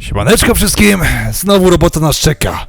Siemaneczko wszystkim, znowu robota nas czeka.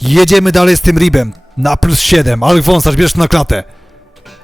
Jedziemy dalej z tym ribem, na plus 7, Alfonsarz bierz na klatę.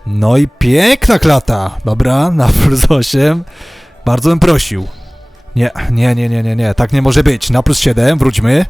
No i piękna klata, dobra, na plus 8. Bardzo bym prosił. Nie, nie, nie, nie, nie, nie, tak nie może być, na plus 7, wróćmy.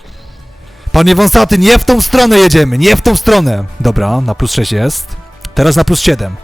Panie Wąsaty, nie w tą stronę jedziemy, nie w tą stronę. Dobra, na plus 6 jest. Teraz na plus 7.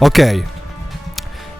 Okej.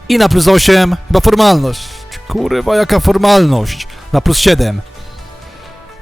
I na plus 8, chyba formalność. Kurwa, jaka formalność. Na plus 7.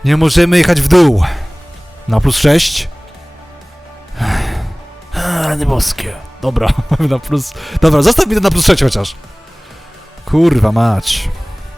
Nie możemy jechać w dół. Na plus 6. A, nie boskie. Dobra, na plus... Dobra, zostaw mi to na plus 6 chociaż. Kurwa mać.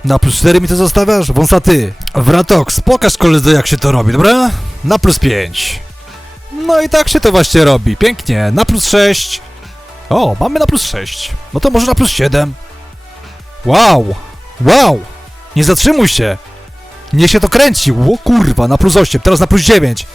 Na plus 4 mi to zostawiasz? Wąsaty. Wratox, pokaż koledze jak się to robi, dobra? Na plus 5. No i tak się to właśnie robi. Pięknie. Na plus 6. O, mamy na plus 6. No to może na plus 7. Wow. Wow. Nie zatrzymuj się. Nie się to kręci. O kurwa, na plus 8, teraz na plus 9.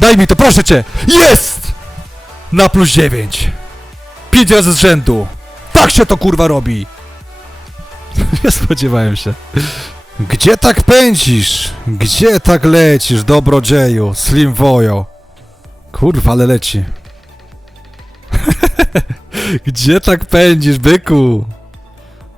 Daj mi to, proszę cię. Jest! Na plus 9. 5 razy z rzędu. Tak się to kurwa robi. Nie spodziewałem się. Gdzie tak pędzisz? Gdzie tak lecisz, dobrodzieju, Slim Wojo? Kurwa, ale leci. Gdzie tak pędzisz, byku?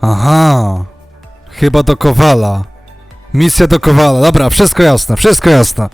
Aha. Chyba do Kowala. Misja do Kowala. Dobra, wszystko jasne, wszystko jasne.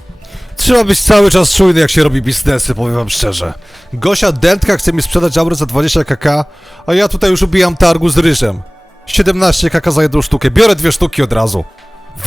Trzeba być cały czas czujny, jak się robi biznesy, powiem wam szczerze. Gosia Dętka chce mi sprzedać aurę za 20 kk, a ja tutaj już ubijam targu z ryżem. 17 kk za jedną sztukę. Biorę dwie sztuki od razu.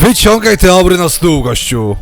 Wyciągaj te aury na stół, gościu.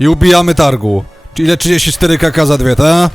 I ubijamy targu. Ile 34 kk za dwie, ta?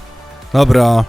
Dobra.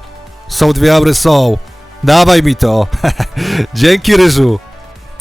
Są dwie aury, są. Dawaj mi to. Dzięki, ryżu.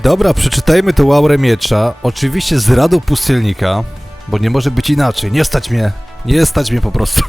Dobra, przeczytajmy tą aurę miecza. Oczywiście z radą pustelnika, bo nie może być inaczej. Nie stać mnie. Nie stać mnie po prostu.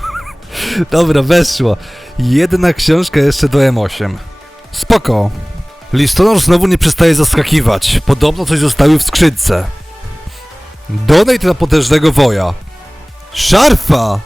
Dobra, weszło. Jedna książka jeszcze do M8. Spoko. Listonosz znowu nie przestaje zaskakiwać. Podobno coś zostawił w skrzynce. Donate na potężnego woja. Szarfa!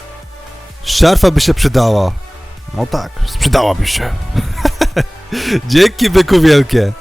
Szarfa by się przydała. No tak, sprzedałaby się. Dzięki byku wielkie.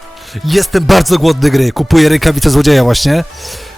Jestem bardzo głodny gry. Kupuję rękawicę złodzieja właśnie.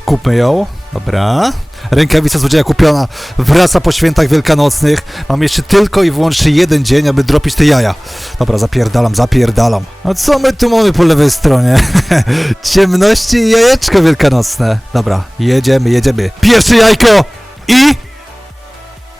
Kupmy ją. Dobra. Rękawica złodzieja kupiona. Wraca po świętach wielkanocnych. Mam jeszcze tylko i wyłącznie jeden dzień, aby dropić te jaja. Dobra, zapierdalam, zapierdalam. A co my tu mamy po lewej stronie? Ciemności i jajeczko wielkanocne. Dobra, jedziemy, jedziemy. Pierwsze jajko! I...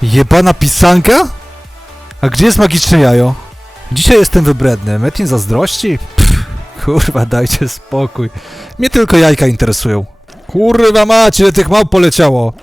Jebana pisanka? A gdzie jest magiczne jajo? Dzisiaj jestem wybredny. Metin zazdrości? Kurwa, dajcie spokój. Mnie tylko jajka interesują. Kurwa macie, tych małp poleciało.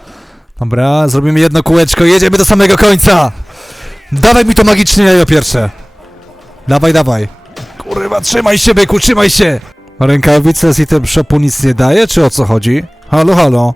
Dobra, zrobimy jedno kółeczko i jedziemy do samego końca. Dawaj mi to magiczne jajo pierwsze. Dawaj, dawaj. Kurwa, trzymaj się, byku, trzymaj się. Rękawice z item shopu nic nie daje, czy o co chodzi? Halo, halo.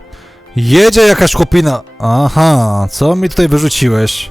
Jedzie jakaś chłopina. Aha, co mi tutaj wyrzuciłeś?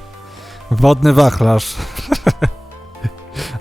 Wodny wachlarz.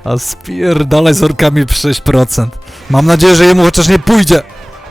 A spierdalaj z orkami w 6%. Mam nadzieję, że jemu chociaż nie pójdzie.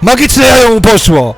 Magiczne jajo mu poszło!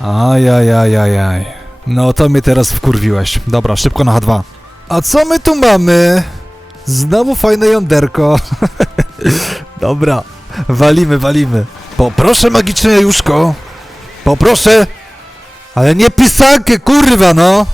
Ajajajajaj. No to mnie teraz wkurwiłeś. Dobra, szybko na H2. A co my tu mamy? Znowu fajne jąderko. Dobra, walimy, walimy. Poproszę magiczne jajuszko. Poproszę. Ale nie pisankę, kurwa, no.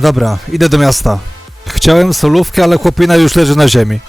Dobra, idę do miasta. Chciałem solówkę, ale chłopina już leży na ziemi.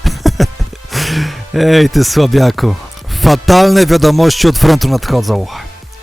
Ej, ty słabiaku. Fatalne wiadomości od frontu nadchodzą.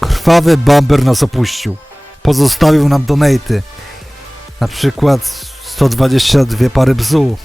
Krwawy bamber nas opuścił. Pozostawił nam donaty. Na przykład 122 pary bzu.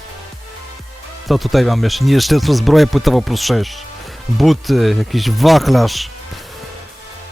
Co tutaj mam jeszcze? Nieszczęsną zbroję płytową plus 6. Buty, jakiś wachlarz.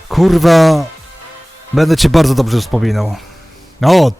Kurwa. Będę cię bardzo dobrze wspominał. O,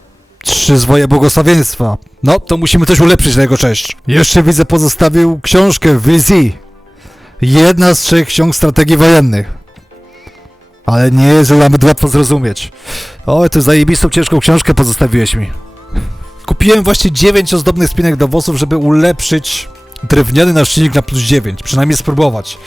trzy zwoje błogosławieństwa. No, to musimy coś ulepszyć na jego cześć. Jeszcze widzę pozostawił książkę Wizji. Jedna z trzech ksiąg strategii wojennych. Ale nie jest nawet łatwo zrozumieć. O, to zajebistą ciężką książkę pozostawiłeś mi. Kupiłem właśnie 9 ozdobnych spinek do włosów, żeby ulepszyć drewniany naszczynik na plus 9. Przynajmniej spróbować.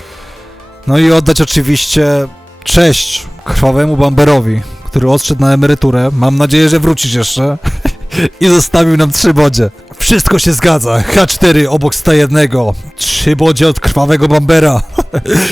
No i oddać oczywiście cześć krwawemu Bamberowi, który odszedł na emeryturę. Mam nadzieję, że wrócisz jeszcze. I zostawił nam trzy bodzie. Wszystko się zgadza. H4 obok 101. Trzy bodzie od krwawego bombera.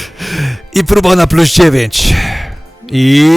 I próba na plus 9. I...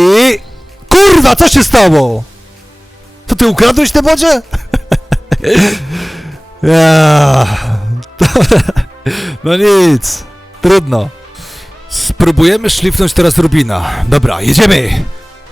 Kurwa, co się stało? To ty ukradłeś te bodzie? No nic. Trudno. Spróbujemy szlifnąć teraz Rubina. Dobra, jedziemy!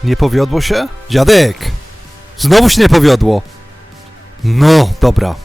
Nie powiodło się? Dziadek! Znowu się nie powiodło. No, dobra.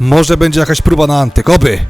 Może będzie jakaś próba na antyk, oby.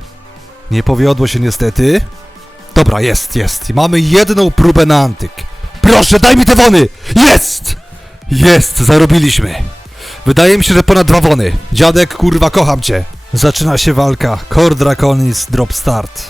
Nie powiodło się niestety. Dobra, jest, jest. I mamy jedną próbę na antyk. Proszę, daj mi te wony! Jest! Jest, zarobiliśmy. Wydaje mi się, że ponad dwa wony. Dziadek, kurwa, kocham cię. Zaczyna się walka. Kor Draconis Drop Start.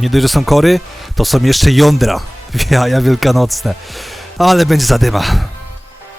Nie dość, że są kory, to są jeszcze jądra. Jaja wielkanocne. Ale będzie zadyma.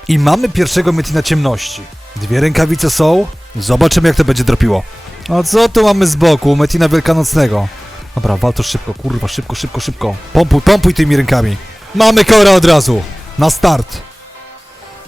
I mamy pierwszego Metina ciemności. Dwie rękawice są. Zobaczymy jak to będzie dropiło. A co tu mamy z boku? Metina wielkanocnego. Dobra, wal to szybko, kurwa, szybko, szybko, szybko. Pompuj, pompuj tymi rękami. Mamy kora od razu. Na start.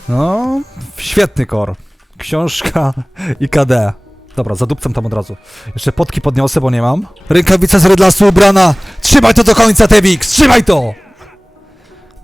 No, świetny kor. Książka i KD. Dobra, zadupcam tam od razu. Jeszcze potki podniosę, bo nie mam. Rękawica z redlasu ubrana. Trzymaj to do końca, Tewik, trzymaj to!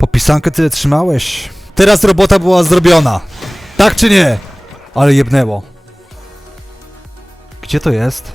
Popisankę tyle trzymałeś. Teraz robota była zrobiona. Tak czy nie? Ale jebnęło. Gdzie to jest?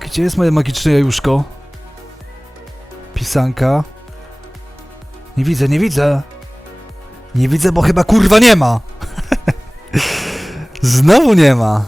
Gdzie jest moje magiczne jajuszko? Pisanka. Nie widzę, nie widzę. Nie widzę, bo chyba kurwa nie ma. Znowu nie ma.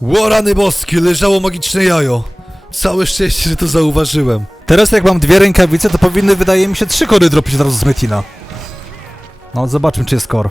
Łorany boskie, leżało magiczne jajo. Całe szczęście, że to zauważyłem. Teraz jak mam dwie rękawice, to powinny, wydaje mi się, trzy kory dropić od razu z Metina. No, zobaczmy, czy jest kor.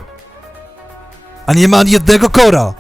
A nie ma ani jednego kora!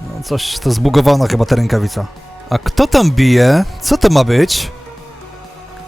No, coś, to zbugowana chyba ta rękawica. A kto tam bije? Co to ma być?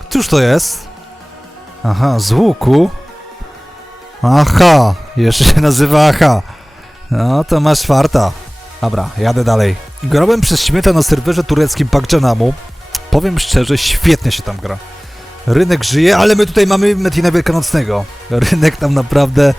Któż to jest? Aha, z łuku. Aha, jeszcze się nazywa Aha. No, to masz farta. Dobra, jadę dalej. Grałem przez śmieta na serwerze tureckim Pakjanamu. Powiem szczerze, świetnie się tam gra. Rynek żyje, ale my tutaj mamy Metina Wielkanocnego. Rynek tam naprawdę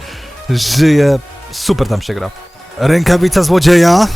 żyje. Super tam się gra. Rękawica złodzieja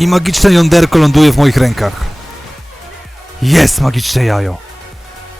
i magiczne jąderko ląduje w moich rękach. Jest magiczne jajo.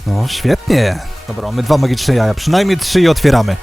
No, świetnie. Dobra, mamy dwa magiczne jaja. Przynajmniej trzy i otwieramy.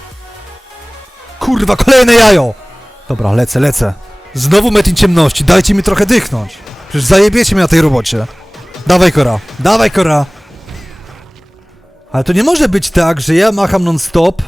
Kurwa, kolejne jajo! Dobra, lecę, lecę. Znowu Metin ciemności, dajcie mi trochę dychnąć. Przecież zajebiecie mnie na tej robocie. Dawaj kora, dawaj kora. Ale to nie może być tak, że ja macham non-stop,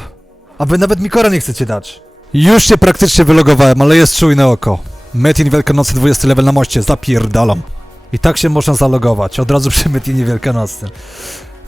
a wy nawet mi kora nie chcecie dać. Już się praktycznie wylogowałem, ale jest czujne oko. Metin Wielkanocny 20 level na moście, zapierdalam. I tak się można zalogować, od razu przy Metinie Wielkanocnym.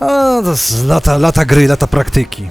A, to lata, lata gry, lata praktyki.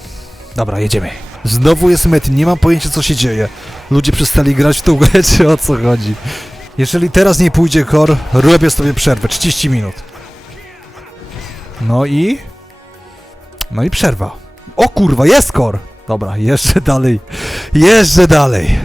Dobra, jedziemy. Znowu jest Metin, nie mam pojęcia co się dzieje. Ludzie przestali grać w tą grę, czy o co chodzi? Jeżeli teraz nie pójdzie kor, robię sobie przerwę, 30 minut. No i... No i przerwa. O kurwa, jest kor! Dobra, jeszcze dalej. Jeszcze dalej.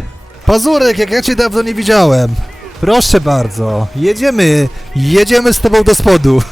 Pazurek, jak ja cię dawno nie widziałem. Proszę bardzo, jedziemy, jedziemy z tobą do spodu.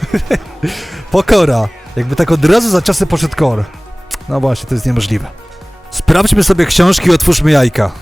Pokora. Jakby tak od razu za czasy poszedł kor. No właśnie, to jest niemożliwe. Sprawdźmy sobie książki otwórzmy jajka.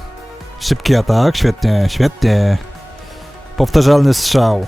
Szybki atak, świetnie, świetnie. Powtarzalny strzał.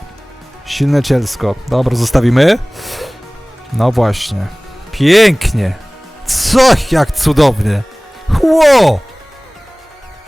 Silne cielsko. Dobra, zostawimy. No właśnie. Pięknie. Co, jak cudownie. Ło!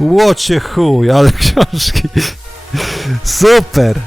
Łocie chuj, ale książki. Super.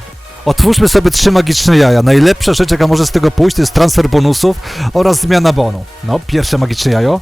Otwórzmy sobie trzy magiczne jaja. Najlepsza rzecz, jaka może z tego pójść, to jest transfer bonusów oraz zmiana bonu. No, pierwsze magiczne jajo.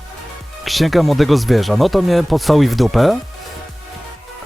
Księga młodego zwierza. No to mnie pocałuj w dupę.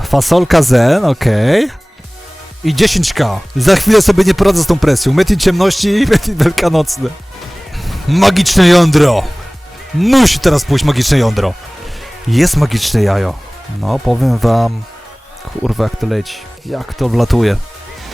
Fasolka zen, okej. I 10k. Za chwilę sobie nie poradzę z tą presją. Metin ciemności i Metin wielkanocny. Magiczne jądro. Musi teraz pójść magiczne jądro. Jest magiczne jajo. No, powiem wam... Kurwa, jak to leci. Jak to wlatuje.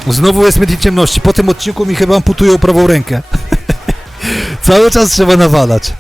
Znowu jest Metin ciemności. Po tym odcinku mi chyba amputują prawą rękę. Cały czas trzeba nawalać.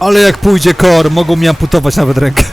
Ale jak pójdzie kor, mogą mi amputować nawet rękę.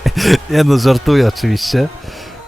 nie no, żartuję oczywiście.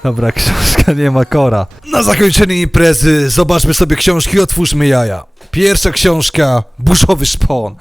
Dobra, książka nie ma kora. Na zakończenie imprezy zobaczmy sobie książki, otwórzmy jaja. Pierwsza książka, Burzowy Szpon.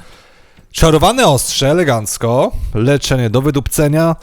Czarowane ostrze, elegancko. Leczenie do wydupcenia.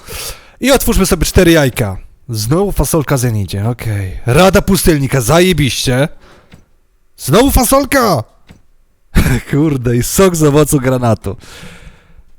I otwórzmy sobie cztery jajka. Znowu fasolka zenicie, okej. Rada pustelnika, zajebiście. Znowu fasolka! Kurde, i sok z owocu granatu.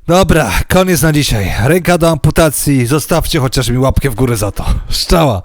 Dobra, koniec na dzisiaj. Ręka do amputacji, zostawcie chociaż mi łapkę w górę za to. Szczała.